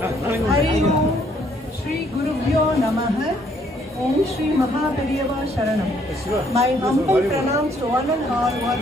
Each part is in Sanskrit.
हरि ओम श्री गुरुभ्यो नमः। ओम श्री महापरियवा शरणम। माय हम्पल प्रणाम टू वन एंड ऑल हु आर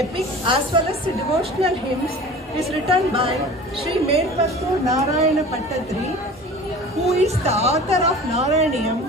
epic as well as the devotional hymns is written by Sri Merpattu Narayana Pattatri who is the author of Narayaniyam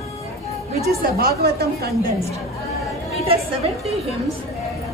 which is the Bhagavatam condensed. It has 70 hymns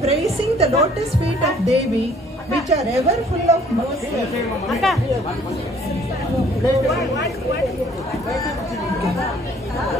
praising the lotus feet of Devi, which are ever full of mercy.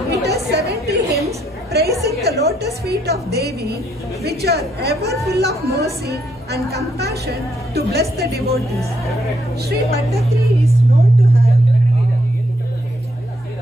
It has 70 hymns praising the lotus feet of Devi, which are ever full of mercy and compassion to bless the devotees. Sri Pattatri is known to have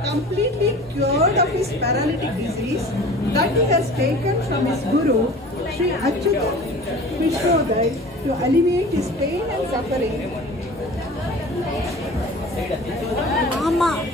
completely cured of his paralytic disease that he has taken from his guru, Sri to alleviate his pain and suffering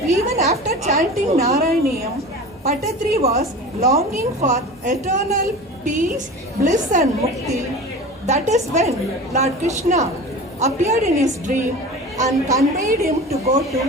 even after chanting Narayaniyam, Pattatri was longing for eternal peace, bliss and mukti. That is when Lord Krishna appeared in his dream and conveyed him to go to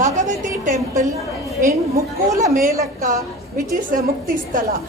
Bhagavati temple in Mukula Melaka, which is a Muktisthala.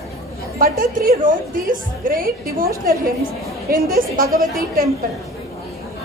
Pattatri wrote these great devotional hymns in this Bhagavati temple.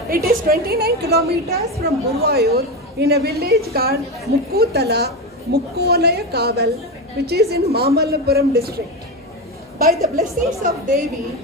It is 29 kilometers from Guruvayur in a village called Mukkutala, Mukkolaya Kaval, which is in Mamallapuram district. By the blessings of Devi,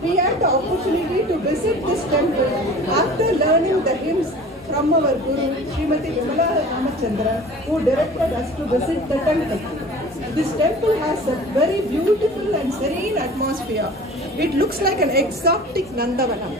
we had the opportunity to visit this temple after learning the hymns from our Guru, Srimati Vimala Ramachandra, who directed us to visit the temple. This temple has a very beautiful and serene atmosphere. It looks like an exotic Nandavanam.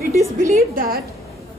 It is believed that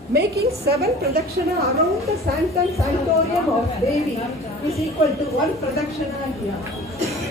making seven pradakshana around the sanctum sanctorium of Devi is equal to one pradakshana here.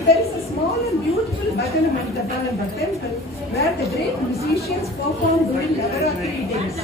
There is a small and beautiful bhajan mandapa in the temple where the great musicians perform during Navaratri days.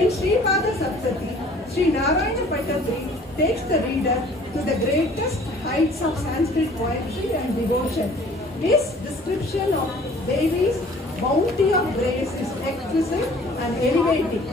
In Sripada Saptati, Sri Narayana Pattatri takes the reader to the greatest heights of Sanskrit poetry and devotion. His description of Devi's bounty of grace is exquisite and elevating.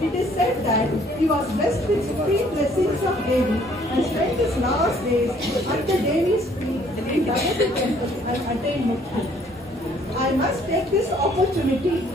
It is said that he was blessed with supreme blessings of Devi and spent his last days at the Devi's feet in Bhagavati temple and attained mukti. I must take this opportunity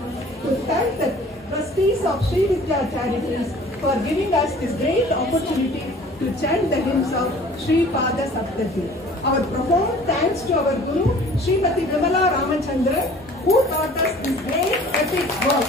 to thank the trustees of Sri Vidya Charities for giving us this great opportunity to chant the hymns of Sri Pada Saptati. Our profound thanks to our Guru, Srimati Vimala Ramachandra, who taught us this great epic work.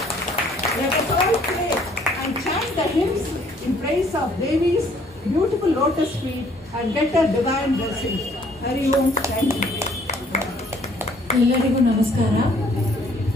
Let us all pray and chant the hymns in praise of Devi's beautiful lotus feet and get her divine blessings. Hari Om, thank you. ಎಲ್ಲರಿಗೂ ನಮಸ್ಕಾರ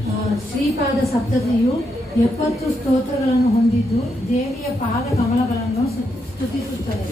ಆ, ಶ್ರೀಪಾದ ಸಪ್ತತಿಯು ಎಪ್ಪತ್ತು ಸ್ತೋತ್ರಗಳನ್ನು ಹೊಂದಿದ್ದು ದೇವಿಯ ಪಾದ ಕಮಲಗಳನ್ನು ಸ್ತುತಿಸುತ್ತದೆ.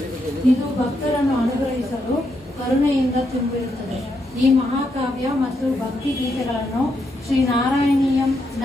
ಇದು ಭಕ್ತರನ್ನು ಅನುಗ್ರಹಿಸಲು ಕರುಣೆಯಿಂದ ತುಂಬಿರುತ್ತದೆ. ಈ ಮಹಾಕಾವ್ಯ ಮತ್ತು ಭಕ್ತಿ ಗೀತೆಗಳನ್ನು ಶ್ರೀ ನಾರಾಯಣೀಯಂನ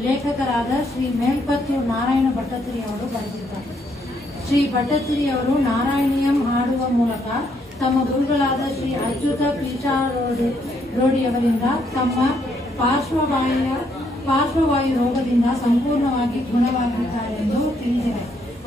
ಲೇಖಕರಾದ ಶ್ರೀ ಮೇಲ್ಪತ್ತು ನಾರಾಯಣ ಭಟ್ಟತ್ರಿ ಅವರು ಬರೆದಿದ್ದಾರೆ. ಶ್ರೀ ಭಟ್ಟತ್ರಿ ಅವರು ನಾರಾಯಣೀಯಂ ಹಾಡುವ ಮೂಲಕ ತಮ್ಮ ಗುರುಗಳಾದ ಶ್ರೀ ಅಚ್ಯುತ ಪೀಠಾರೋಡಿ ರೋಡಿಯವರಿಂದ ತಮ್ಮ ಪಾರ್ಶ್ವವಾಯುಯ ಪಾರ್ಶ್ವವಾಯು ರೋಗದಿಂದ ಸಂಪೂರ್ಣವಾಗಿ ಗುಣವಾಗಿದ್ದಾರೆಂದು ತಿಳಿದಿದೆ.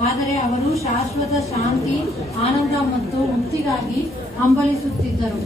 ಆದರೆ ಅವರು ಶಾಶ್ವತ ಶಾಂತಿ, ಆನಂದ ಮತ್ತು ಮುಕ್ತಿಗಾಗಿ ಹಂಬಲಿಸುತ್ತಿದ್ದರು.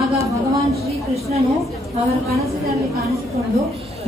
ಆಗ ಭಗವಾನ್ ಶ್ರೀಕೃಷ್ಣನು ಅವರ ಕನಸಿನಲ್ಲಿ ಕಾಣಿಸಿಕೊಂಡು,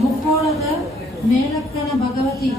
ಮುಕ್ಕೋಳದ ಮೇಲಕ್ಕನ ಭಗವತಿ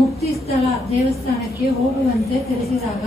ಮುಕ್ತಿ ಸ್ಥಳ ದೇವಸ್ಥಾನಕ್ಕೆ ಹೋಗುವಂತೆ ತಿಳಿಸಿದಾಗ,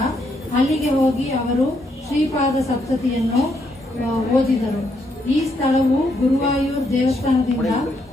ಅಲ್ಲಿಗೆ ಹೋಗಿ ಅವರು ಶ್ರೀಪಾದ ಸಪ್ತತಿಯನ್ನು ಓದಿದರು. ಈ ಸ್ಥಳವು ಗುರುವಾಯೂರ್ ದೇವಸ್ಥಾನದಿಂದ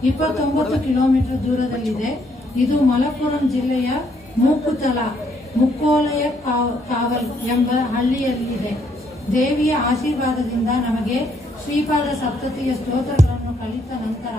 ಇಪ್ಪತ್ತೊಂಬತ್ತು ಕಿಲೋಮೀಟರ್ ದೂರದಲ್ಲಿದೆ. ಇದು ಮಲಪ್ಪುರಂ ಜಿಲ್ಲೆಯ ಮೂಕುತಲ, ಮುಕ್ಕೋಲಯ ಕಾವ್- ಕಾವಲ್ ಎಂಬ ಹಳ್ಳಿಯಲ್ಲಿದೆ. ದೇವಿಯ ಆಶೀರ್ವಾದದಿಂದ ನಮಗೆ ಶ್ರೀಪಾದ ಸಪ್ತತಿಯ ಸ್ತೋತ್ರಗಳನ್ನು ಕಲಿತ ನಂತರ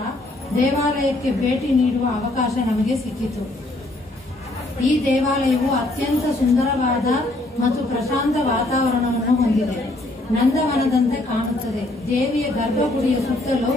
ದೇವಾಲಯಕ್ಕೆ ಭೇಟಿ ನೀಡುವ ಅವಕಾಶ ನಮಗೆ ಸಿಕ್ಕಿತು. ಈ ದೇವಾಲಯವು ಅತ್ಯಂತ ಸುಂದರವಾದ ಮತ್ತು ಪ್ರಶಾಂತ ವಾತಾವರಣವನ್ನು ಹೊಂದಿದೆ. ನಂದವನದಂತೆ ಕಾಣುತ್ತದೆ. ದೇವಿಯ ಗರ್ಭಗುಡಿಯ ಸುತ್ತಲೂ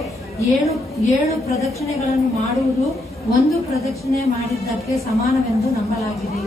ಏಳು ಏಳು ಪ್ರದಕ್ಷಿಣೆಗಳನ್ನು ಮಾಡುವುದು ಒಂದು ಪ್ರದಕ್ಷಿಣೆ ಮಾಡಿದ್ದಕ್ಕೆ ಸಮಾನವೆಂದು ನಂಬಲಾಗಿದೆ.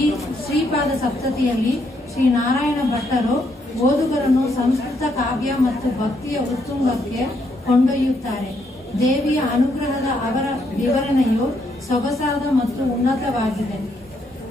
ಈ ಶ್ರೀಪಾದ ಸಪ್ತತಿಯಲ್ಲಿ ಶ್ರೀ ನಾರಾಯಣ ಭಟ್ಟರು ಓದುಗರನ್ನು ಸಂಸ್ಕೃತ ಕಾವ್ಯ ಮತ್ತು ಭಕ್ತಿಯ ಉತ್ತುಂಗಕ್ಕೆ ಕೊಂಡೊಯ್ಯುತ್ತಾರೆ. ದೇವಿಯ ಅನುಗ್ರಹದ ಅವರ ವಿವರಣೆಯು ಸೊಗಸಾದ ಮತ್ತು ಉನ್ನತವಾಗಿದೆ.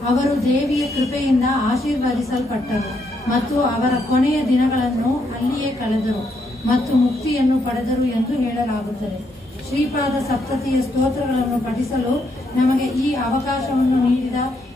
ಅವರು ದೇವಿಯ ಕೃಪೆಯಿಂದ ಆಶೀರ್ವದಿಸಲ್ಪಟ್ಟರು. ಮತ್ತು ಅವರ ಕೊನೆಯ ದಿನಗಳನ್ನು ಅಲ್ಲಿಯೇ ಕಳೆದರು ಮತ್ತು ಮುಕ್ತಿಯನ್ನು ಪಡೆದರು ಎಂದು ಹೇಳಲಾಗುತ್ತದೆ. ಶ್ರೀಪಾದ ಸಪ್ತತಿಯ ಸ್ತೋತ್ರಗಳನ್ನು ಪಠಿಸಲು ನಮಗೆ ಈ ಅವಕಾಶವನ್ನು ನೀಡಿದ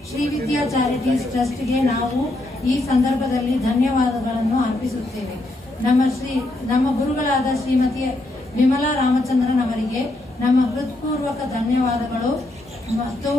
ಶ್ರೀ ವಿದ್ಯಾ ಚಾರಿಟೀಸ್ ಟ್ರಸ್ಟ್ಗೆ ನಾವು ಈ ಸಂದರ್ಭದಲ್ಲಿ ಧನ್ಯವಾದಗಳನ್ನು ಅರ್ಪಿಸುತ್ತೇವೆ. ನಮ್ಮ ಶ್ರೀ, ನಮ್ಮ ಗುರುಗಳಾದ ಶ್ರೀಮತಿ ವಿಮಲಾ ರಾಮಚಂದ್ರನ್ ಅವರಿಗೆ ನಮ್ಮ ಹೃತ್ಪೂರ್ವಕ ಧನ್ಯವಾದಗಳು ಮತ್ತು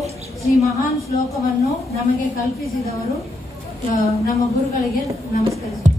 ಶ್ರೀ ಮಹಾನ್ ಶ್ಲೋಕವನ್ನು ನಮಗೆ ಕಲ್ಪಿಸಿದವರು ನಮ್ಮ ಗುರುಗಳಿಗೆ ನಮಸ್ಕರಿಸುತ್ತೇವೆ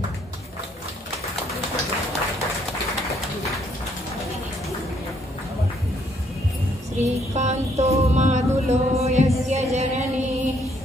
श्रीकान्तो मातुलो यस्य जननी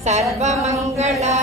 सर्वमङ्गला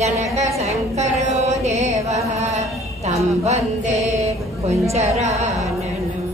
जनकशङ्करो देवः तं वन्दे कुञ्जराननम्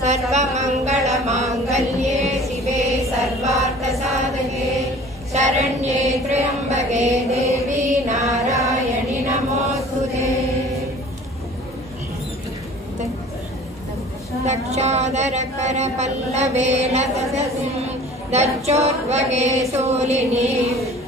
सर्वमङ्गलमाङ्गल्ये शिवे सर्वार्थसाधके शरण्ये त्र्यम्बके देवी दक्षादरकरपल्लवेन तससिं दक्षोद्वगे शूलिनी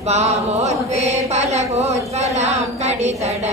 वामोद्वे फलकोज्ज्वलां कडितड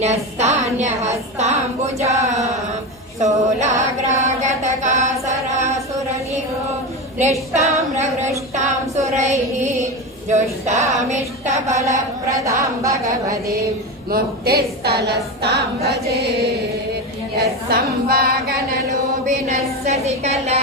न्यस्तान्यहस्ताम्बुजा सोलाग्रागतकासरासुरनिरो निष्ठाम्रहृष्टां सुरैः जुष्टामिष्टफलप्रदां भगवतीं मुक्तिस्थलस्तां भजे संवागनलोभिनः कला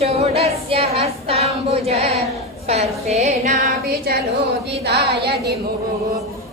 चोडस्य हस्ताम्बुज स्पर्शेनापि च लोकिताय दिमुः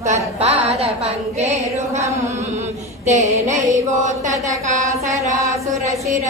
तत्पादपङ्केरुहम् तेनैवोत्ततकासरासुरशिर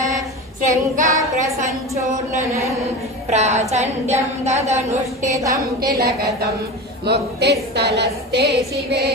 शृङ्गाग्रसञ्चूर्णनन् प्राचण्ड्यं ददनुष्ठितं किल गतम् मुक्तिस्थलस्ते शिवे।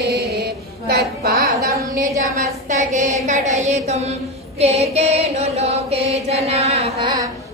तत्पादं निजमस्तके कटयितुम् के के नु लोके जनाः?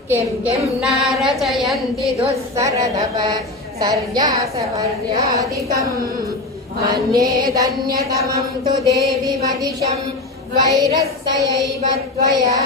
किं किं न रचयन्ति दुःसरदप सर्यासपर्यादिकम् मन्येदन्यतमं तु देवि महिषम् वैरस्यैव त्वया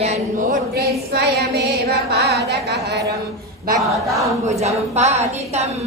यन्मूर्ध्नि स्वयमेव पादकहरम् भक्ताम्बुजम् पादितम्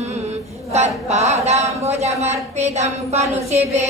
तत्पादाम्बुजमर्पितम् पनुशिवे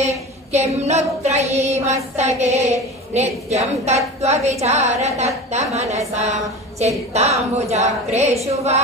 किं नु त्रयी मस्तके नित्यम् तत्त्वविचार तत्तमनसा चित्ताम्बुजाग्रेषु वा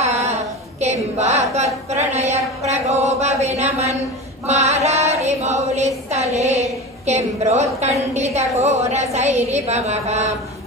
त्वत्प्रणय प्रकोप विनमन् मारारिमौलिस्थले किं प्रोत्कण्डितघोरसैरिपमः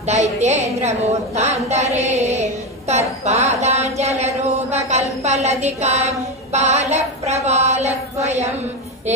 दैत्येन्द्रमूर्धान्तरे त्वत्पादाञ्जलरूपकल्पलदिकाम् बालप्रबालत्वयम्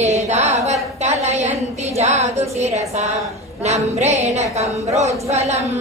एतावत् कलयन्ति जातु शिरसा। नम्रेण कम्रोज्ज्वलम्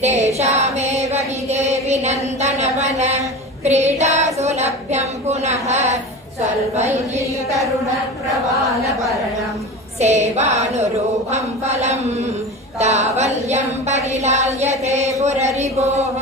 तेषामेव हि देवि नन्दनवन क्रीडासु लभ्यम् पुनः स्वल्पैलीकरुणप्रबालभरणम् सेवानुरूपम् फलम् तावल्यम् परिलाल्यते पुररिभोः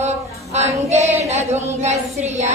अङ्गेण दुङ्गश्रिया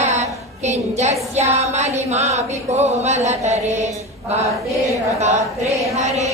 किञ्जस्यामलिमापि कोमलतरे वादेव गात्रे हरे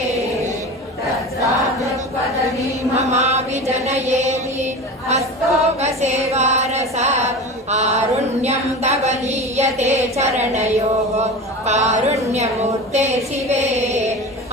ममापि जनयेति हस्तोकसेवारसा आरुण्यम् तव लीयते चरणयोः कारुण्यमूर्ते शिवे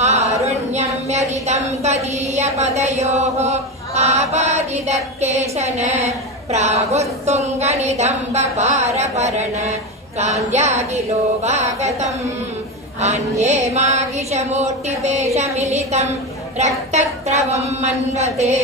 आरुण्यं यदिदं त्वदीयपदयोः आपादिदर्केशन प्रागुत्तुङ्गनिदम्बपारपरण कान्द्यागिलोपागतम् अन्ये मागिषमूर्तिवेषमिलितं रक्तक्रवं मन्वते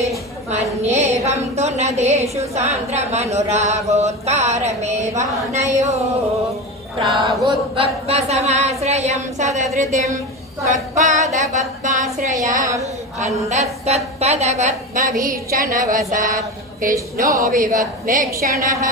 मन्येवं तु नदेषु सान्द्रमनुरागोत्कारमेव नयो प्रागुत्पद्मसमाश्रयं सदधृतिं त्वत्पादपद्माश्रयाम् अन्धत्वत्पदपद्मवीक्षणवसात् कृष्णो विवद्वेक्षणः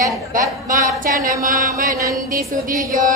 यत्पद्मार्चनमामनन्दि सुधियो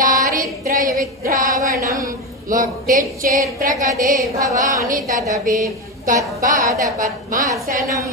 दारिद्र्यविद्रावणम् मुक्तिक्षेत्रगदे भवानि तदपि त्वत्पादपद्मासनम्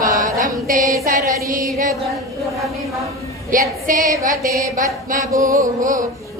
पादं ते सररीरधुमिमम् यत्सेवते पद्मभूः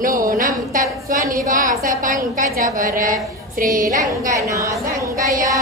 नूनं तत्स्वनिवास पङ्कजवर श्रीरङ्गनासङ्गया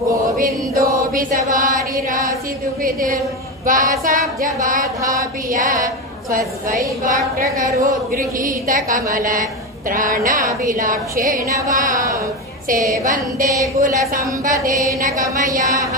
गोविन्दोऽपि सवारिरासिदुभिर्वासाब्जबाधापि य स्वस्वैवाग्रकरोद्गृहीत कमल त्राणाभिलाक्षेण वाम् सेवन्दे कुलसम्पदेन गमयाः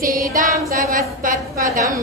सीतां सवस्पत्पदम्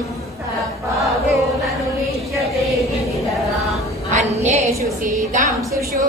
अन्येषु सीतांसुषु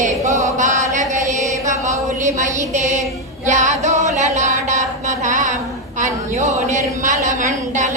एको बालक एव मौलिमयिते यादोललाडात्मधा अन्यो निर्मलमण्डल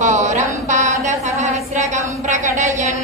कौरम् पादसहस्रकम् प्रकटयन्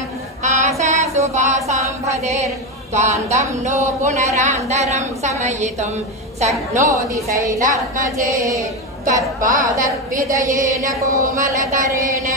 आशासु वासाम्भदेर्द्वान्दम् नो पुनरान्तरम् समयितुम् शक्नोति शैलात्मजे। त्वत्पादद्विदयेन कोमलतरेण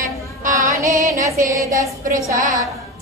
आनेन सेदस्पृशा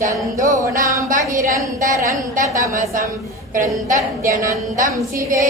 चन्दोनाम् बहिरन्दरन्दतमसम् कृन्दद्यनन्दम् शिवे।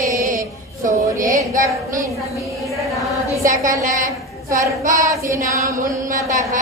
सूर्येर्गग्नि सकल स्वर्वासिनामुन्मतः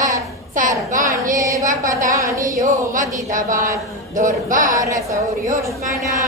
सर्वाण्येव पदानि यो मदितवान् दुर्वारसौर्योष्मणा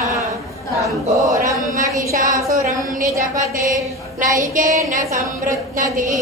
घोरम् महिषासुरम् निजपते नैकेन संवृत्नति।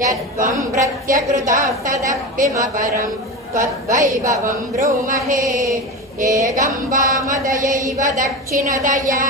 यत्त्वम् प्रत्यकृतास्तदप्यमपरम् त्वद्वैभवम् ब्रूमहे। एकम् वामदयैव दक्षिणदया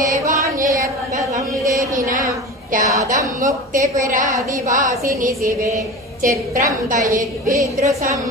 एवान्ययत्पदम् देहिनाम् यादम् मुक्तिपुरादिवासिनि शिवे चित्रम् दयिद्भिदृशम्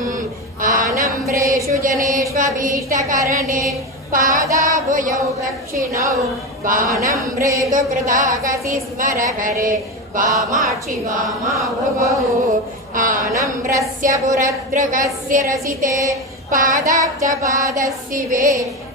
आनम्रेषु जनेष्वभीष्टकरणे पादाभुयौ दक्षिणौ वानम्रेतु कृताकसि स्मरकरे वामाक्षि वामाभुवौ आनम्रस्य पुरदृगस्य रसिते पादाब्ज पादशिवे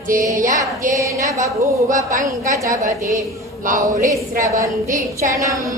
जेयाद्येन बभूव पङ्कजवति मौलिस्रवन्ति क्षणम्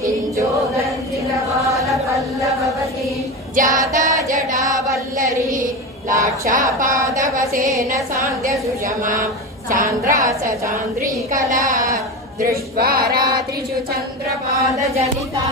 किञ्जोदन्तिलबालपल्लवती जाता जडा वल्लरी लाक्षापादवसेन सान्ध्य सुषमा चान्द्रास चान्द्रीकला दृष्ट्वा रात्रिषु चन्द्रपादजनिता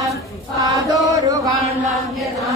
पादोरुवाणाङ्गना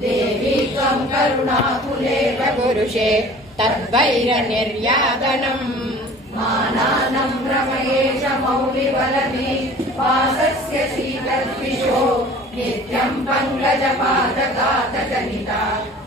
देवी त्वम् करुणाकुलेव पुरुषे तद्वैरनिर्यातनम् मानानम् रमयेश मौलिवलति वासस्य शीतद्विषो नित्यम् पङ्कजपादघातजनिता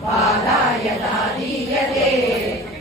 बालाय दीयते।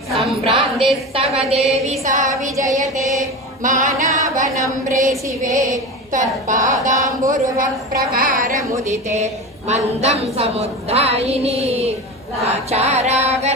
सम्भ्रान्तिस्तव देवि सा विजयते मानावनम्रे शिवे त्वत्पादाम्बुरुह प्रकारमुदिते मन्दम् समुद्धायिनी। लाक्षारागरसारुणम्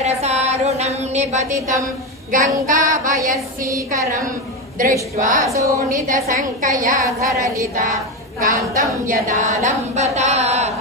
निपतितम् गङ्गाभयसीकरम् दृष्ट्वा शोणितशङ्कया धरलिता कान्तम् यदा लम्बताः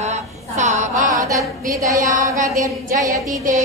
सा पादद्विदया गतिर्जयति ते।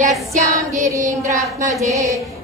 यस्याम् गिरीन्द्रात्मजे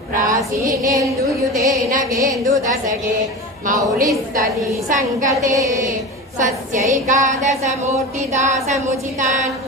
प्रासीनेन्दुयुतेन गेन्दुदशके मौलिस्तली सङ्गते सस्यैकादशमूर्तिदासमुचितान्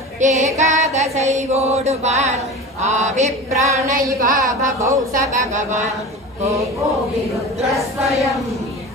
आविप्राणैवा बभौ स भगवान्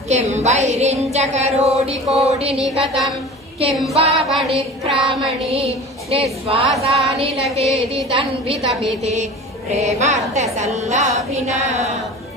किम् वैरिञ्च करोडिकोडिनिगतम् किम् वा वणिक्रामणि निःश्वासानिलकेदि तन्वितमिति प्रेमार्थसल्लाभिना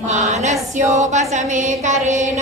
मानस्योपशमे करेण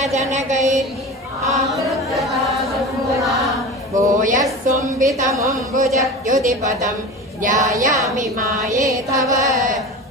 भूयः सुम्बितमुम्बुजद्युदिपदम् ध्यायामि माये तव।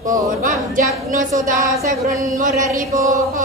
पूर्वं जग्नुसुदास गृन्मुररिपोः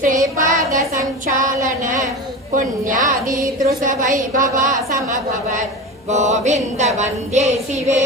श्रीपादसञ्चालन पुण्यादिदृशवैभवा समभवत् गोविन्द वन्द्ये शिवे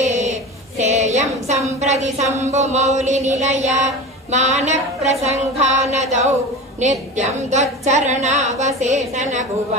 सेयं सम्प्रति शम्भुमौलिनिलय मानप्रसङ्घानदौ नित्यं त्वच्चरणावशेषन भुव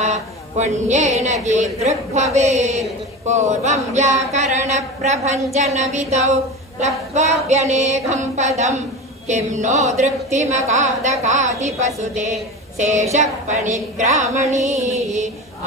पुण्येन गीदृग्भवेत् पूर्वं व्याकरणप्रभञ्जनविदौ लब्ध्वाप्यनेकं पदम् किं नो दृप्तिमकादकादिपसुते शेषः पणिग्रामणी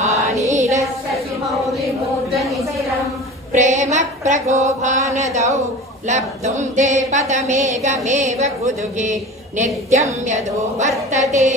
आनीलमौलिमूर्धनिशिरम् प्रेम प्रकोभानदौ लब्धुम् ते पदमेकमेव कुदुगे नित्यं यदो वर्तते।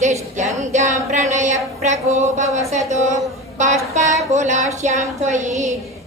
तिष्ठन्त्यां प्रणय प्रकोपवसतो बाष्पाकुलाश्यां त्वयि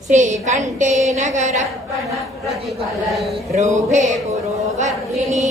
श्रीकण्ठे नगर। रोभे पुरोवर्धिनी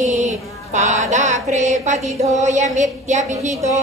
पादाग्रे पतिधोयमित्यभिहितो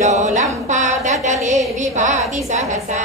लोलं पादतले विभाति सहसा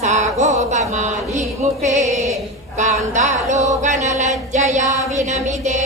सा गोपमाली मुखे कान्तालोकनलज्जया विनमिते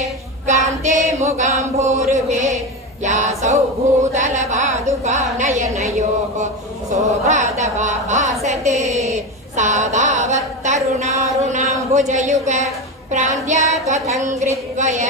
कान्ते मुगाम्भोरुहे। यासौ भूतलपादुका नयनयोः शोभादवा भासते सादावत्तरुणारुणाम्बुजयुग। प्रान्त्या त्वथङ्घ्रिद्वय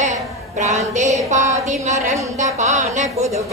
प्रान्ते पातिमरन्दपानकुदुक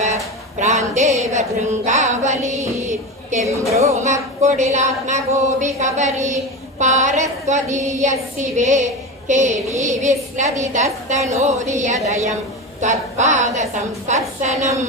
प्रान्तेव भृङ्गावली किं भ्रूमः कुटिलात्मगोपि कबरी पारस्त्वदीयः शिवे केली विस्लदितस्तनोरि यदयम् त्वत्पादसंस्पर्शनम्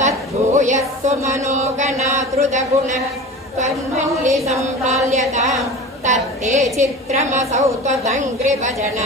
तद्भूयः सुमनोगणातृदगुणः त्वन्मल्लि सम्पाल्यताम् तत्ते चित्रमसौ त्वदङ्घ्रिभजन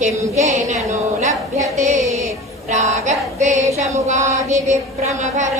किं केन नो लभ्यते रागद्वेषमुगादिविभ्रमभर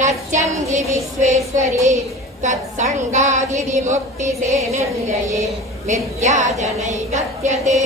नश्यन्ति विश्वेश्वरी त्वत्सङ्गादिति मुक्तिसेन निलये मिथ्याजनैकथ्यते।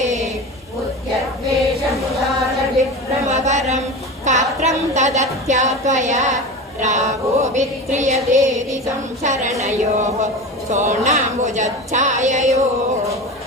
विभ्रमपरम् कात्रम् तदत्या त्वया रागो वित्रियतेति संशरणयोः सोणाम्बुजच्छाययो।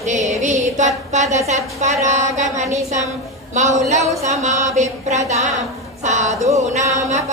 देवी त्वत्पदसत्परागमनिशम् मौलौ समाभिप्रदाम् साधूनामपरागतैव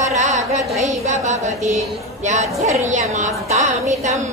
भवति व्याचर्यमास्तामितम्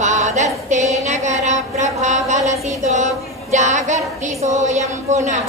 पादस्ते नगर प्रभावलसितो जागर्ति सोऽयम् पुनः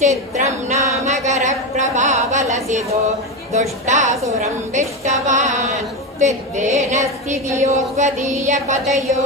चित्रम् नामगर प्रभावलसितो दुष्टासुरम् विष्टवान् त्विद्वेन स्थितियो त्वदीयपतयो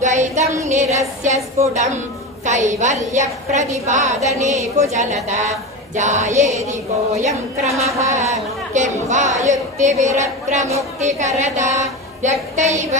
द्वैतम् निरस्य स्फुटम् कैवल्य प्रतिपादने कुशलता जायेदि कोऽयम् क्रमः किं वा युक्तिविरत्र मुक्तिकरदा व्यक्तैव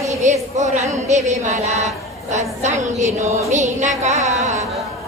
हि विस्फुरन्ति विमला। तत्सङ्गिनो मीनका।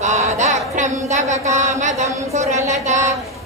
पादाक्रम् तव कामदम् सुरलता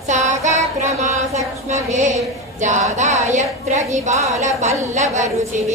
सागाक्रमा सक्ष्मगे जादा यत्र हि बालपल्लवरुचिः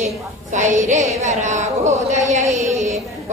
स्वैरेव रागोदयै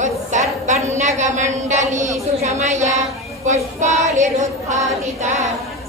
उत्सर्पन्नगमण्डली सुषमय पुष्पालिरुत्पादिता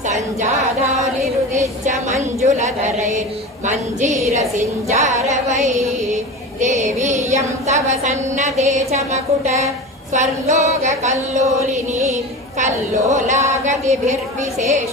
सञ्जाधालिरुदिश्च मञ्जुलधरैर्मञ्जीरसिञ्जारवै देवीयम् तव सन्नदे च मकुट स्वर्लोककल्लोलिनी। कल्लोलागतिभिर्विशेष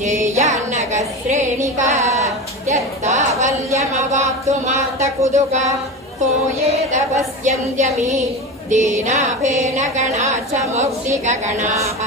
जेयान्नगश्रेणिका यत्तावल्यमवाप्तुमार्तकुदुका तोयेदपश्यन्त्यमि दीनाभेन गणा च मौक्तिकगणाः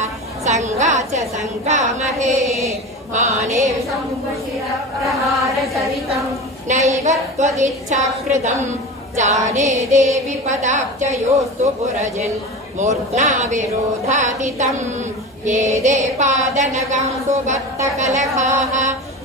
सङ्गा च सङ्गामहे माने प्रहारचरितम् नैव त्वदिच्छाकृतम् जाने देवि पदाब्जयोस्तु पुरजन् मूर्ध्ना विरोधादितम् ये दे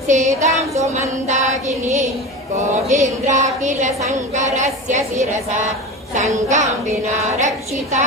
सेदांसु मन्दाकिनी गोविन्द्रा किल शङ्करस्य शिरसा सङ्गाम् विना रक्षिता।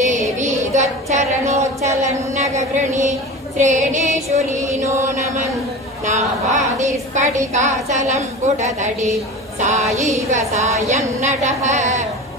देवी त्वच्चरणोच्चलन्नगृणि श्रेणीषु लीनो नमन्। नाभादिस्फटिकाचलम् पुटतडि सायैव सायन्नटः।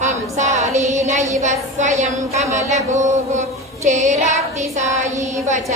हंसालीनैव स्वयम् कमलभोः सायैव च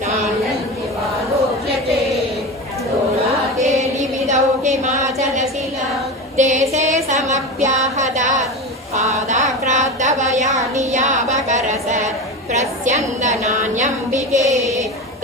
नान्यन्तिवालोक्यते लोलाके निमिदौ हिमाचलशिला। देशे समप्याहदात् पादाक्राद्दवयानि यावकरस। प्रस्यन्दनान्यम्बिके।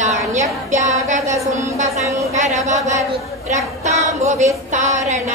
तान्यप्यागतसुम्बसङ्करभवत् रक्ताम्बुविस्तारण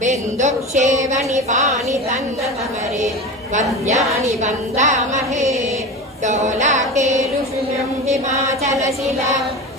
बिन्दुक्षेव निपानि तन्नतमरे वन्द्यानि वन्दामहे। दोलाकेलुषुयम् हिमाचलशिला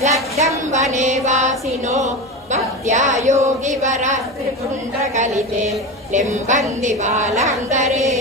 लग्धम् वने वासिनो भक्त्या योगिवरात्रिपुण्डकलिते लिम्बन्ति बालान्तरे।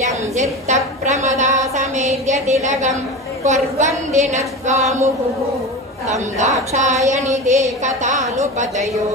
यम् चित्तप्रमदा समेद्य तिलकम् कुर्वन्ति नत्वामुहुः। तम् दाक्षायणि ते कथानुपतयो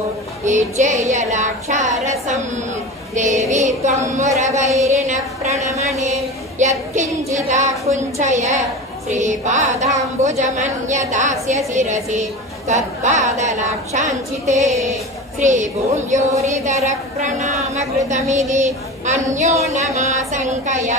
ईचेयलाक्षारसम् देवी त्वम् मुरवैरिण प्रणमणे यत्किञ्चिदा कुञ्चय श्रीपादाम्बुजमन्यदास्य शिरसि त्वत्पादलाक्षाञ्चिते श्रीभूम्योरिदर प्रणाम कृतमिति अन्यो नमाशङ्कय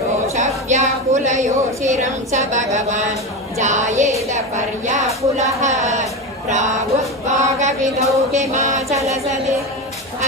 रोषव्याकुलयो शिरं स भगवान् जायेत पर्याकुलः प्रागुद्वागविधौ हिमाचलसले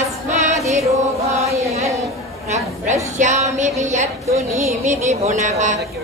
अस्मादिरोगायन् न पश्यामि वियत्तु नीमिति पुनः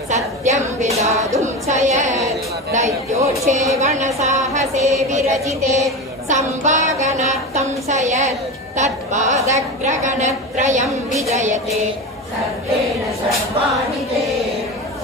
सत्यम् विदातुं शयत् दैत्योक्षेवणसाहसे विरचिते। सम्भागनार्थं शयत् तत्पादग्रगणत्रयम् विजयते। सर्वेण सर्वाणि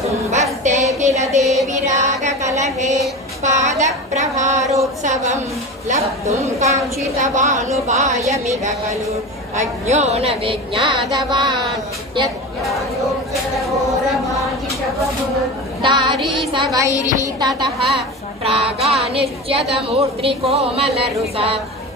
कुम्भस्ते किल देविरागकलहे पादप्रहारोत्सवम्। लब्धुम् काङ्क्षितवानुपायमिव खलु। अज्ञो न विज्ञातवान्। दारी स वैरी ततः प्रागानिश्च्यतमूर्ध्निकोमलरुष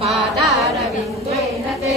पादारविन्देन ते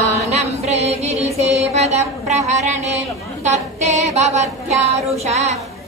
आनम्रे गिरिसेवदप्रहरणे तत्ते भवत्यारुष।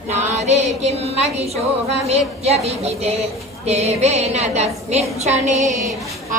नादे किम् मगिशोहमित्यभिहिते देवेन तस्मिन् क्षणे।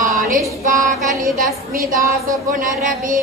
आलिष्वाकलिदस्मिदासु पुनरपि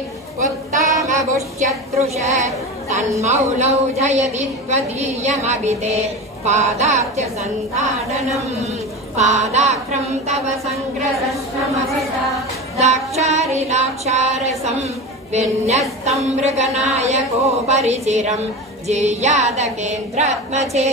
उत्तामभुष्यतृष तन्मौलौ जयति त्वदीयमभिते। पादाब्ज सन्ताडनम् पादाक्रम् तव सङ्ग्रहश्रमसदा दाक्षारिलाक्षारसम् विन्यस्तम् मृगनायकोपरिचिरम् जियादकेन्द्रात्मचे।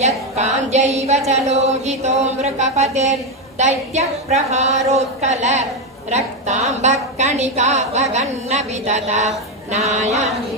यत्काञ्जैव च लोहितो मृगपतिर्दैत्यप्रहारोत्कल रक्ताम्बकणिकावगन्न तथा नायामि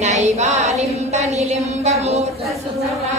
नैवालिम्बनिलिम्बमूर्तसुभा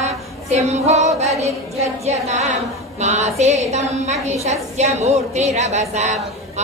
सिंहो बलिध्यज्यताम् मासेदम् महिषस्य मूर्तिरवस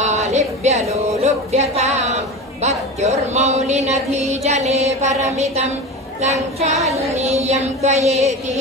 आलिभ्य लोलुभ्यताम् भक्त्युर्मौलिनधी जले परमितम् लङ्क्षालनीयम् त्वयेति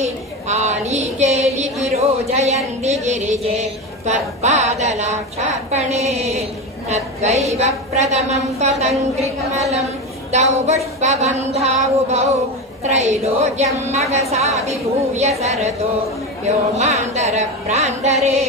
आलीकेलि गिरो जयन्ति गिरिजे त्वत्पादलाक्षार्पणे न त्वैव प्रथमम् त्वदङ्घ्रिकमलम् तौ पुष्पबन्धावुभौ त्रैलोक्यम् मगसा विभूय सरतो व्योमान्तर प्रान्तरे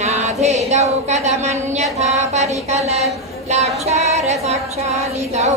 नाथेदौ कदमन्यथा परिकल लाक्षार साक्षालितौ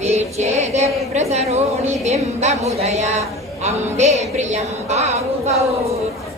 वीक्ष्येदे प्रसरोणि बिम्बमुदया अम्बे प्रियम् बाहुभौ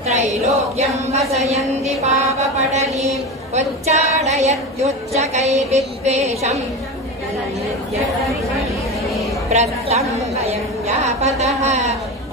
त्रैलोक्यम् वसयन्ति पापपटलीम् उच्चाडयत्युच्चकैर्विद्वेषम् प्रस्थम् व्यापतः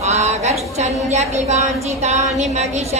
आगच्छन्यपि वाञ्छितानि मगिष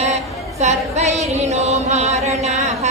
सर्वैरिणो मारणाः।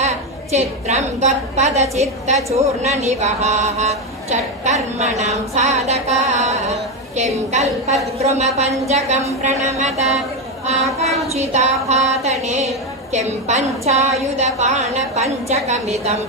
चित्रम् त्वत्पदचित्तचूर्णनिवहाः। षट्कर्मणाम् साधका। किम् कल्पद्रुमपञ्चकम् प्रणमत। आकाङ्क्षिता भातने किम् पञ्चायुधपाण पञ्चकमिदम्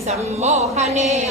सम्मोहने।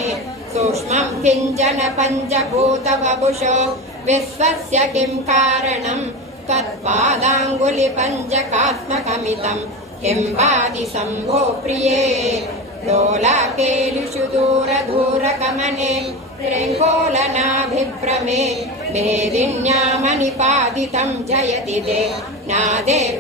सूक्ष्मम् किञ्चन पञ्चभूतवपुषो। विश्वस्य किम् कारणम् त्वत्पादाङ्गुलिपञ्चकात्मकमिदम् किम् वादि सम्भो प्रिये? लोलाकेलिषु दूरदूरगमने। त्रिङ्गोलनाभिभ्रमे भेदिन्यामनिपादितम् जयति ते। नादे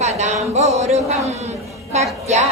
पदाम्बोरुहम् भक्त्या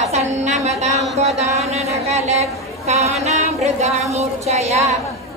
कानाम् हृदा मूर्छया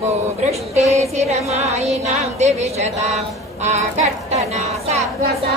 भो वृष्टे शिरमायिनां दिविशताम् आकट्टना सात्वसा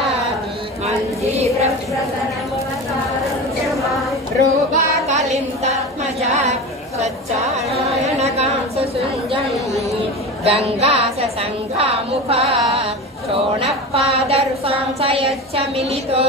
रोगाकलिन्दात्मजा सच्चारायणकांसुञ्जम् गङ्गास सङ्घामुखा शोणपादर्शां सयच्छ मिलितो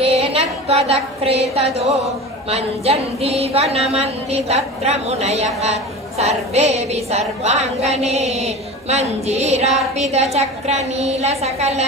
येन त्वदक्रेतदो मञ्जन्ति वनमन्ति तत्र मुनयः सर्वेऽपि सर्वाङ्गने मञ्जीरार्पितचक्रनीलसकल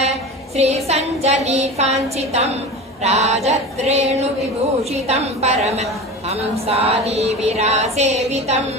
श्रीसञ्जलीकाञ्चितम् राजद्रेणुविभूषितम् परम हंसाली विरासेवितम्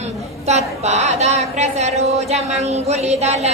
त्वत्पादाग्रसरोजमङ्गुलिदल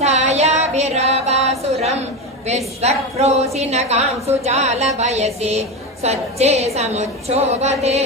छायाभिरावासुरम् विश्वक्रोसि न कांसुजालभयसि स्वच्छे समुच्छोभते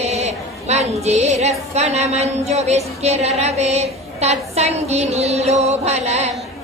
मञ्जीरस्वन मञ्जु विष्किररवे तत्सङ्गिनीलोभल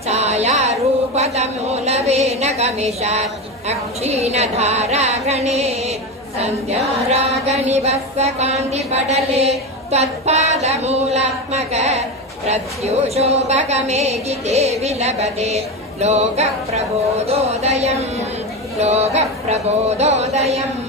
छायारूपतमूलवे न गमिष अक्षीणधारागणे सन्ध्यारागनिवस्वकान्तिपटले त्वत्पादमूलात्मक प्रत्यूषोपगमे गिते विलभते लोकप्रबोधोदयम् लोकप्रबोधोदयम्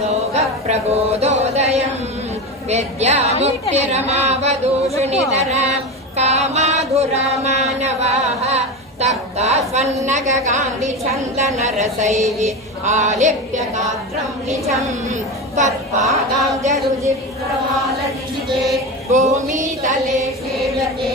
लोकप्रबोधोदयम्। विद्यामुक्तिरमावदूषुनिधर कामाधुरा मानवाः तप्ता स्वन्नगकान्ति चन्दनरसैः आलिप्य गात्रम् निजम् त्वत्पादाब्जरुजिप्रमालनिशिते भूमितले क्रीडते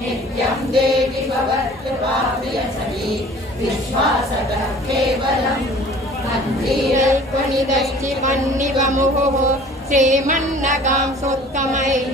नित्यम् देवि भवत्कृपाप्रियसखी। विश्वासः केवलम् मन्दिरैक्वनिदश्चिमन्निव मुहुः श्रीमन्नगांसोत्तमैः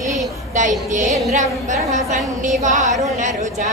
दैत्येन्द्रम् बृहसन्निवारुणरुचा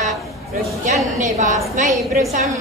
पृष्यन्निवास्मै वृशम्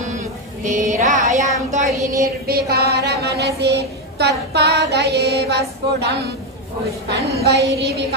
धीरायाम् त्वयि निर्विकारमनसि त्वत्पादयेव स्फुटम् पुष्पन् वैरिविकारमेषमगिष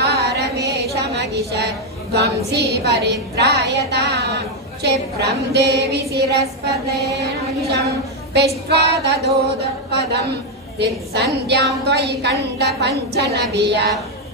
त्वंसी परित्रायताम् क्षिप्रम् देवि शिरस्पदेशम् पिष्ट्वा ददोदपदम् दित्सन्ध्याम् त्वयि कण्ड पञ्चनभिय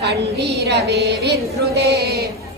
कण्डीरवे विधृते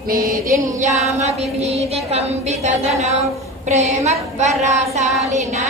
मेदिन्यामपि भीतिकम्पितदनौ प्रेमवराशालिना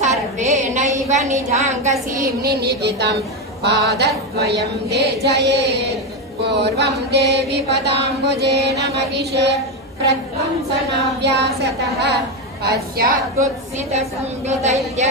सर्वेणैव निजाङ्गसीम्नि निगितम् पादद्वयम् हे जयेत् पूर्वम् देवि पदाम्बुजेन महिष प्रध्वंसनाव्यासतः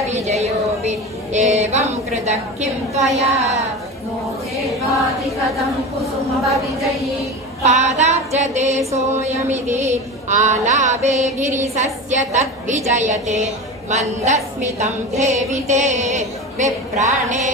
विजयोऽपि एवम् कृतः किम् त्वया? कथम् कुसुमविजयी पादाब्जते सोऽयमिति आलाभे गिरिशस्य तद्विजयते मन्दस्मितम् देविते विप्राणे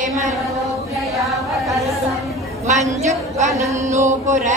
मञ्जुत्वनन्नूपुर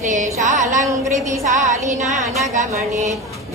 शेषालङ्कृतिशालिना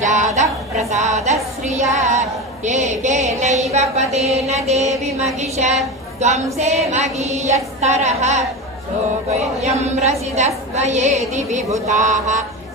जातः प्रसादश्रिया एकेनैव पदेन देवि महिष त्वंसे मगीयस्तरः शोभयम् रसिदस्वयेति विभुताः।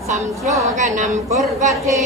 संश्लोकनम् कुर्वते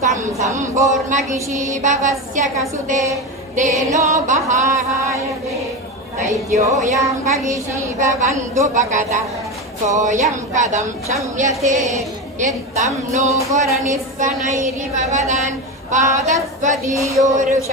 त्वम् सम्भोर्मगिषी भवस्य कसुते। तेनो बहाहायते दैत्योऽयम् मगिषी भवन्तुपगतः सोऽयम् कथम् क्षम्यते यत्तम् नो वरनिस्वनैरिव वदन्। पादस्वदीयोरुष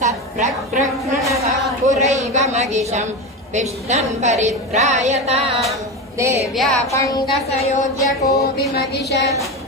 सत्प्रग्रह्णणः पुरैव मगिषम् विष्णन् परित्रायताम्। देव्या पङ्गसयोज्यकोऽपि मगिष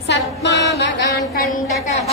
सत्मामगान् कण्टकः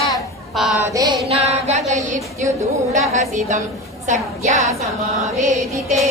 पादेनागदयित्युदूढहसितम् सख्या समावेदिते।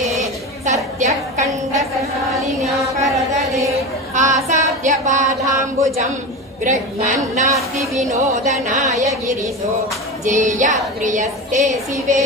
सत्यः कण्डकशालिना करदले। आसाद्य पादाम्बुजम् गृह्णन्नास्ति विनोदनाय गिरिशो जेयाप्रियस्ते शिवे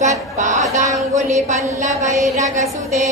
त्वत्पादाङ्गुलिपल्लवैरगसुते।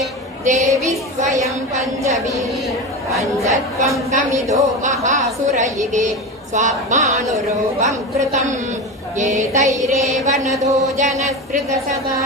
देवि स्वयम् पञ्चभिः पञ्चत्वम् कमिदो महासुर इति स्वात्मानुरूपम् कृतम् एतैरेव नदो जनस्कृतसदा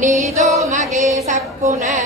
नीतो मगे सः पुनः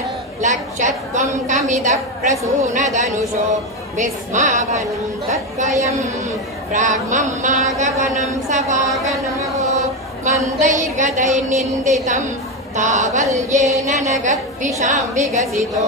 लक्षत्वम् कमिदः प्रसूनदनुषो विस्मावनम् तत्त्वयम् प्राग्मम् मागवनम् सपागनमो मन्दैर्गदैर्निन्दितम् तावल्येन न गद्विषाम् विगसितो।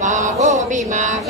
बाहोऽपि माहेश्वरः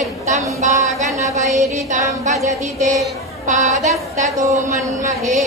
इत्थम् वागनवैरिताम् भजति ते। पादस्ततो मन्महे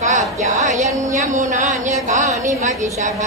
कात्यायन्यमुनान्यकानि महिषः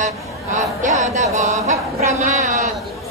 कात्यादवाह प्रमा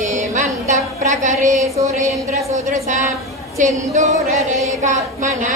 हेमन्तः प्रकरे सुरेन्द्र सुदृशा सिन्दूररेखात्मना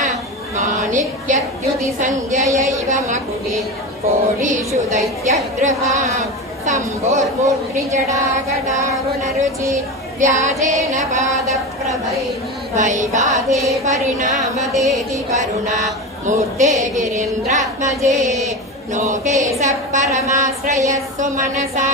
माणिक्यत्युति सञ्जयैव मकुटि कोडीषु दैत्यगृहा। सम्भोर्मूर्ध्निजडागडारुणरुचि व्याजेन पादप्रभै वैगाधे परिणामदेति करुणा। मूर्ते गिरीन्द्रात्मजे नो केशः परमाश्रयः सुमनसा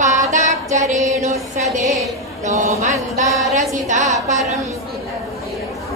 पादाब्जरेणुसदे नो मन्दारसिता परम्।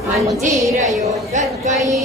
मञ्जीरयोगद्वयी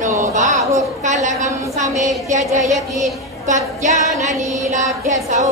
नो बाहुः कलहम् समेत्य जयति। त्वद्यानलीलाभ्यसौ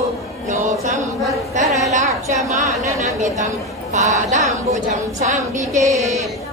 नो संवत्सरलाक्षमाननमितम् पादाम्बुजम् साम्बिके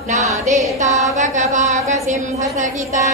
नादेतावगवागसिंहसहिता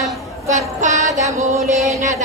त्वत्पादमूलेन द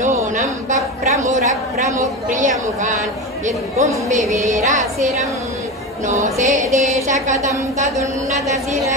नूनम् प्रमुरप्रमुप्रियमुखान् यत्कुम्बिवीराशिरम् नो सेदेशकदम् तदुन्नतशिर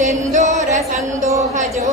सिन्दूरसन्दोहजो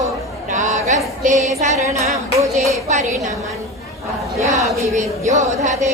रागस्ते शरणाम्बुजे परिणमन् विविद्योधते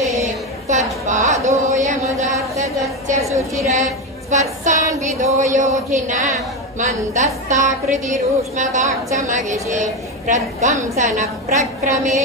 त्वत्पादोऽयमुदात्तस्य शुचिर स्पर्शान्विदो योगिन मन्दस्ताकृतिरूष्मवाक्समगिषे प्रध्वंसन प्रक्रमे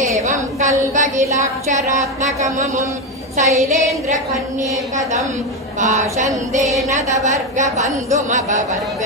एवम् कल्वगिलाक्षरात्मकममुम् शैलेन्द्रकन्ये पदम् भाषन्देन दवर्ग बन्धुमपवर्ग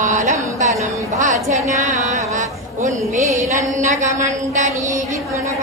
आलम्बनम् भाजना उन्मीलन्नगमण्डलीः पुनः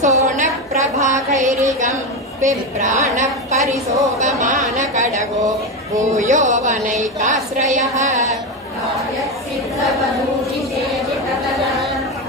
सोणप्रभाकैरिगम् बिभ्राणः परिशोभमानकडगो भूयो वनैकाश्रयः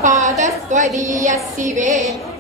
पादस्त्वदीयः शिवे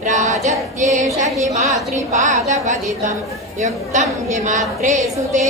राजत्येष हिमाद्रिपादपदितम् युक्तम् हिमाद्रे सुते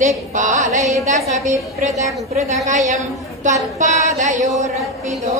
दिक्पालै दशपि पृथक् पृथगयम् त्वत्पादयोरर्पितो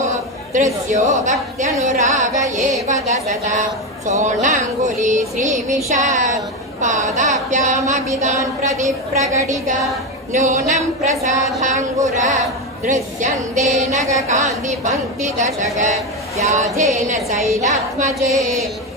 दृश्यो भक्त्यनुराग एव दशता सोणाङ्गुली श्रीमिषा पादाभ्यामभिदान् प्रति प्रकटिक नूनम् प्रसादाङ्गुर दृश्यन्ते दशक व्याधेन शैलात्मजे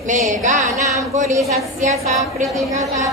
मेघानाम् पुलिसस्य सा प्रतिगता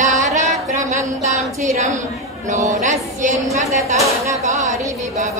दाराक्रमन्ताम् चिरम् नोनस्यन्मदतानकारि विभव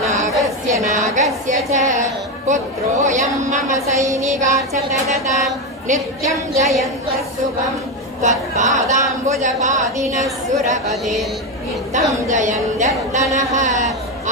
नागस्य नागस्य च पुत्रोऽयम् मम सैनिका च तदता नित्यम् जयन्तः शुभम् त्वत्पादाम्बुजपादिनः सुरपदे नित्यम् जयन्त्यर्दनः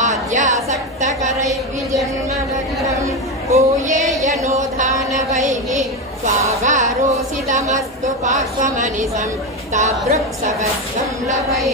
आद्यासक्तकरैर्विजन्मभद्रम् भूयेय नोधानवैः स्वागारोसितमस्तु पार्श्वमनिसम् तादृक्सवस्वम् लभै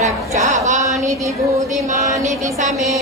रक्षावानिति भूतिमानिति समे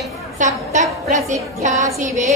सप्त प्रसिद्ध्या शिवे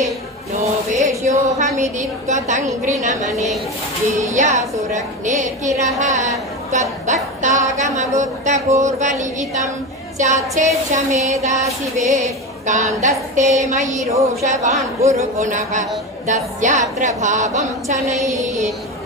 नो वेश्योऽहमिति त्वतङ्घ्रिनमने वीयासुरग्ने किरः त्वद्भक्तागमगुप्तपूर्वलिखितम् स्याच्छेक्षमेधा शिवे कान्दस्ते मयि रोषवान् कुरु पुनः दस्यात्र भावम् शनै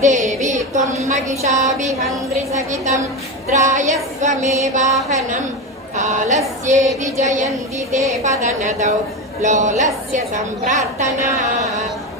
देवी त्वम् महिषा विहन्त्रिसहितम् त्रायस्व मे वाहनम् कालस्येति जयन्ति ते पदनदौ लोलस्य सम्प्रार्थना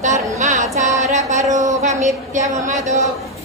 धर्माचार परोहमित्यवमदो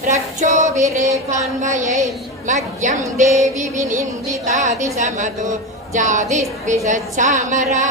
रक्षो विरेखान्वयै मह्यम् देवि विनिन्दितादिशमतो जातिस्विषच्छामरा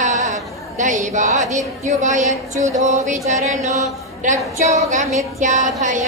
दैवादित्युभयच्युतो विचरणो। रक्षोगमिथ्याधय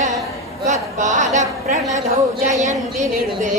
त्वत्पादप्रणधौ जयन्ति निर्दे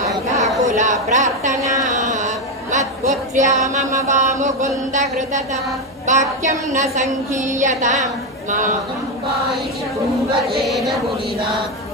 आगाकुला प्रार्थना मत्पुत्र्या मम वा मुकुन्द कृतता वाक्यम् न सङ्गीयताम् माहम्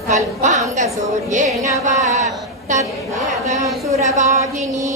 कल्पान्तसूर्येण वा। तत्सुरवाहिनी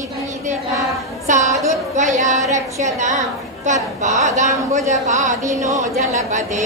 साधु त्वया रक्षताम् त्वत्पादाम्बुजपादिनो जलपते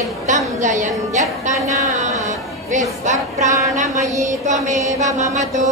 इत्थम् जयन्त्यर्तना विश्वप्राणमयी त्वमेव मम तु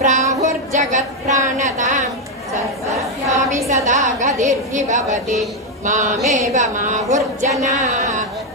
प्राहुर्जगत्प्राणताम् सत्सस्यापि सदा गतिर्हि भवति मामेव माहुर्जना।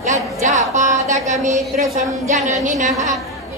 लज्जापादकमीदृशम् जननिनः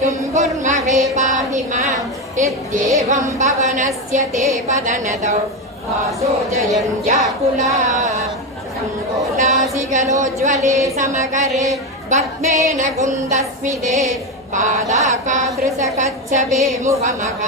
तुम्बुर्महे पाहि माम् यद्येवम् पवनस्य ते पदनदौ व्याकुला सङ्कोलासिगलोज्ज्वले समकरे पद्मेन कुन्दस्मिते पादाकादृशकच्छवे मुखमः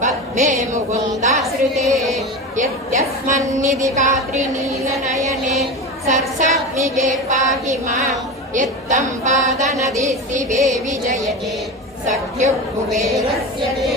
पद्मे मुकुन्दाश्रिते। यद्यस्मन्निधि कात्रिनीलनयने सर्षात्मिके पाहि माम् यत्तं पादनदी शिवे विजयते। सख्युः कुबेरस्य ते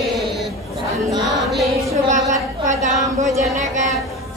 सन्नामेषु भवत्पदाम्बुजनक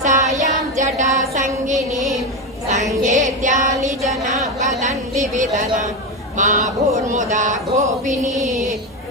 सायां जटा सङ्गिनी सङ्गेत्यालिजना पदन् विविदन मा भूर्मुदा गोपिनी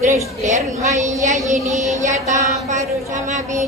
दृष्टिर्मय्ययिनी यथा परुषमपि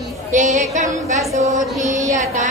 एकं वसोधीयता।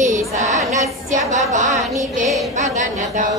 ईशानस्य भवानि ते पदनदौ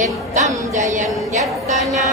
यत्तं जयन् यत्तना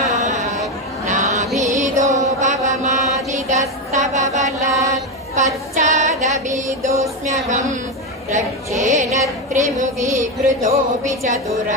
नाभीदो भवमादिदस्तव बलात् पश्चादभीदोऽस्म्यहम् रक्षेण त्रिमुखीकृतोऽपि चतुर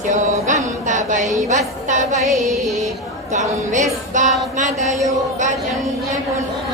स्योगम् तवैव विश्वात्मदयो गजन्य पुनः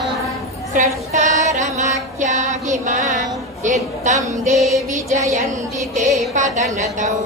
स्रष्टारमाख्याहि माम् यत्तं देवि जयन्ति ते पदनदौ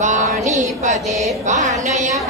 वाणीपदे वाणयः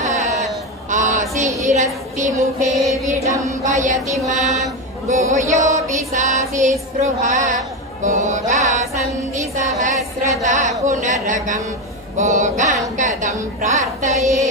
आसीरस्ति मुखे विडम्बयति माम् गोयोऽपि सासि स्पृहा। भोगासन्धि सहस्रदा पुनरगम्। भोगान् कदम् प्रार्थये।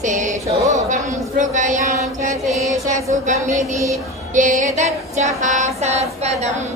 शेषोऽहम् स्पृगयां च शेषसुखमिति एतच्च हासास्पदम्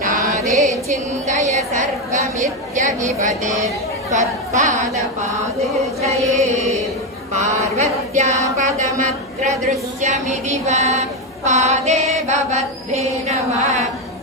नादे चिन्तय सर्वमित्यधिपते त्वत्पादपादे जये पार्वत्या पदमत्र दृश्यमिति वा पादे भवद्भेन वा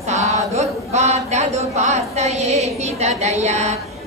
साधुत्वादुपास्तयेति तदया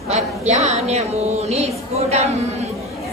मध्यान्यमूनिस्फुटम्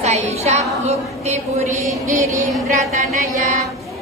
सैषा मुक्तिपुरी गिरीन्द्रतनया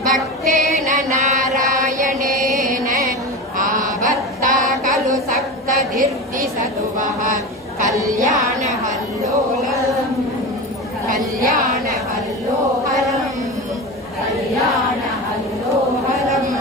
भक्तेन नारायणेन आवत्ता खलु सक्तधिर्दिशतु वः कल्याणहल्लोलम् कल्याणहल्लोहरम् कल्याणहल्लोहरम्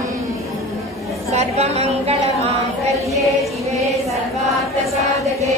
सर्वमङ्गलमाङ्गल्ये शिवे सर्वार्थसाधके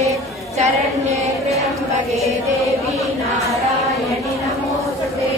शरण्ये त्र्यम्बके देवी नारायणि नमोऽस्तुते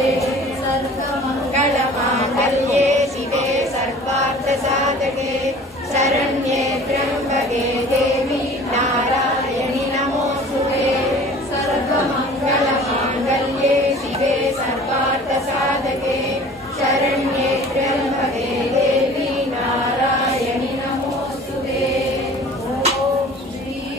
सर्वमङ्गलमाङ्गल्ये शिवे सर्वार्थसाधके शरण्ये त्र्यम्बके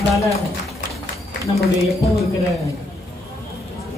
அதனால நம்மளுடைய எப்பவும் இருக்கிற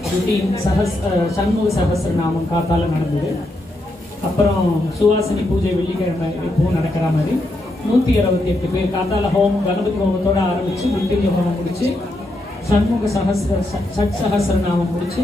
ருட்டீன் சஹஸ் சண்முக சண்முக சகஸ்ரநாமம் காத்தால நடந்தது. அப்புறம் சுவாசினி பூஜை வெள்ளிக்கிழமை எப்பவும் நடக்கிற மாதிரி நூற்றி அறுபத்தி எட்டு பேர் காத்தால ஹோமம் கணபதி ஹோமத்தோட ஆரம்பிச்சு மிருத்யுஞ்சய ஹோமம் முடிச்சு சண்முக சஹசிர ச- சஹசிர நாமம் முடிச்சு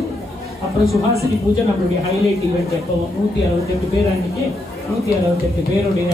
அப்புறம் சுஹாசினி பூஜை நம்மளுடைய ஹைலைட் ஈவெண்ட் எப்போ? நூற்றி அறுபத்தெட்டு பேர் அன்னைக்கு நூற்றி அறுபத்தெட்டு பேருடைய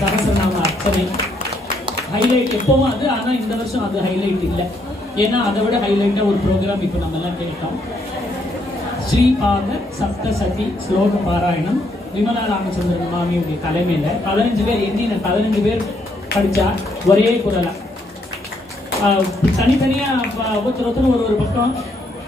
சகஸ்ரநாம அர்ச்சனை ஹைலைட் எப்பவும் அது ஆனால் இந்த வருஷம் அது ஹைலைட் இல்லை. ஏன்னா அதை விட ஹைலைட்டாக ஒரு ப்ரோக்ராம் இப்போ நம்ம எல்லாம் கேட்டோம். ஸ்ரீபாத சப்தசதி ஸ்லோக பாராயணம். விமலா ராமச்சந்திரன் மாமியுடைய தலைமையில் பதினஞ்சு பேர் எண்ணின பதினஞ்சு பேர் படித்தா ஒரே குரலா. தனித்தனியாக தனித்தனியா ப- ஒருத்தர் ஒருத்தர் ஒரு ஒரு பக்கம்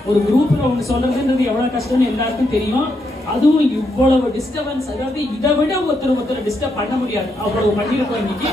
ஒரு குரூப்பில் ஒன்று சொல்றதுன்றது எவ்வளோ கஷ்டம்னு எல்லாருக்கும் தெரியும். அதுவும் இவ்வளவு டிஸ்டர்பன்ஸ் அதாவது இதை விட ஒருத்தர் ஒருத்தர் டிஸ்டர்ப் பண்ண முடியாது. அவ்வளவு போய் இன்னைக்கு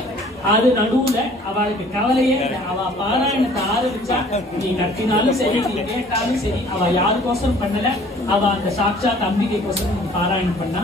அது நடுவுல அவளுக்கு கவலையே அவ பாராயணத்தை ஆரம்பிச்சா நீ கத்தினாலும் சரி நீ கேட்டாலும் சரி அவ யாருக்கோசரம் பண்ணல. அவ அந்த சாட்சாத் அம்பிகைக்கோசரம் கோசம் பாராயணம் பண்ணா.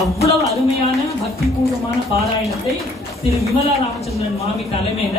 அவ்வளவு அருமையான பக்தி பூர்வமான பாராயணத்தை திரு விமலா ராமச்சந்திரன் மாமி தலைமையில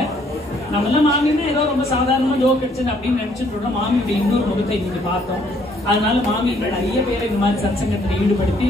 நம்மளாம் மாமின்னா ஏதோ ரொம்ப சாதாரணமா ஜோக் அடிச்சுன்னு அப்படின்னு நினைச்சிட்டு இருக்கோம் மாமியுடைய இன்னொரு முகத்தை இன்னைக்கு பார்த்தோம். அதனால மாமி நிறைய பேரை இந்த மாதிரி சத்சங்கத்தில் ஈடுபடுத்தி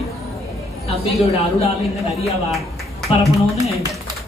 அம்பிகையோட அருளால இன்னும் நிறைய பரப்பணும்னு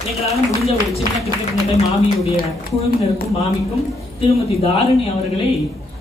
எங்களால் முடிஞ்ச ஒரு சின்ன கிட்டத்தட்ட மாமியுடைய குழுவினருக்கும் மாமிக்கும் திருமதி தாரிணி அவர்களை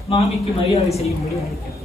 மாமிக்கு மரியாதை செய்யும்படி அழைக்கிறேன்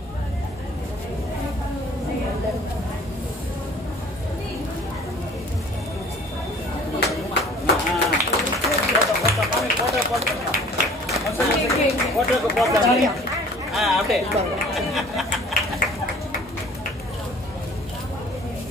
அப்படியே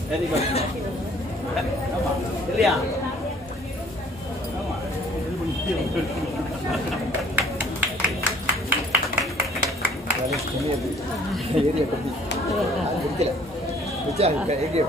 வெரி குட் இல்லையா ஏரியா ஏரியா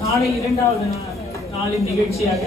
நாளை இரண்டாவது நாளின் நிகழ்ச்சியாக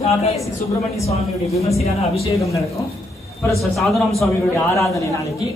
தாத்தா ஸ்ரீ சுப்பிரமணிய சுவாமியுடைய விமர்சையான அபிஷேகம் நடக்கும். அப்புறம் சாதுராம் சுவாமியுடைய ஆராதனை நாளைக்கு.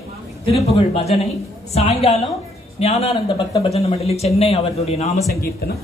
திருப்புகழ் பஜனை. சாயங்காலம் ஞானானந்த பக்த பஜன மண்டலி சென்னை அவர்களுடைய நாம சங்கீர்த்தனம்.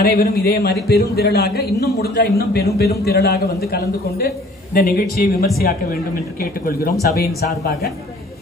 அனைவரும் இதே மாதிரி பெரும் திரளாக இன்னும் முடிஞ்சா இன்னும் பெரும் பெரும் திரளாக வந்து கலந்து கொண்டு இந்த நிகழ்ச்சியை விமர்சையாக்க வேண்டும் என்று கேட்டுக்கொள்கிறோம் சபையின் சார்பாக.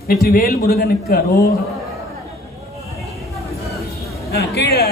வெற்றிவேல் முருகனுக்கு அரோ கீழே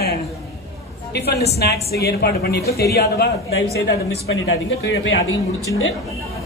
டிஃபன் ஸ்நாக்ஸ் ஏற்பாடு பண்ணிருக்கோம் தெரியாதவா தயவு செய்து அதை மிஸ் பண்ணிடாதீங்க. கீழே போய் அதையும் முடிச்சுட்டு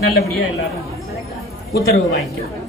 நல்லபடியா எல்லாரும் உத்தரவு வாங்கிக்கிறோம்